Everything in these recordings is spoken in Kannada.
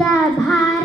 সীতা ভাই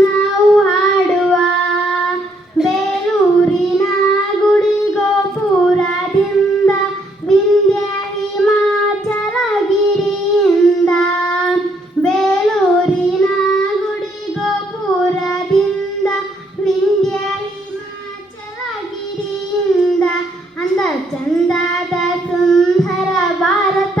ಚಂದಾದ ಸುಂದರ ಭಾರತ,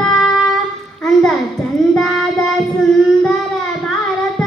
ಅಂದ ಚಂದಾದ ಸುಂದರ ಭಾರತ.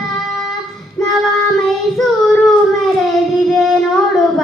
ನವ ಮೈಸೂರು ಮೆರೆದಿದೆ ನೋಡುವ,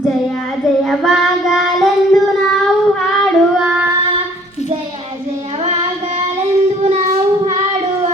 ಜಯ ಜಯವಾಗಲೆಂದು ನಾವು ಹಾಡುವ. ಜಯ ಜಯವಾಗಲೆಂದು ನಾವು ಹಾಡುವ.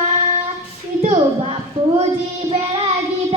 ಇದು ಬಾಪೂಜಿ ಬೆಳಗಿದ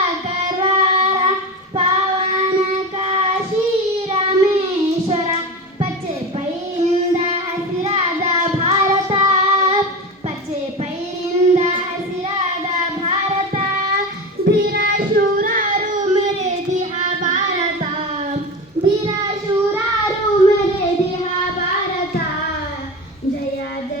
जया दे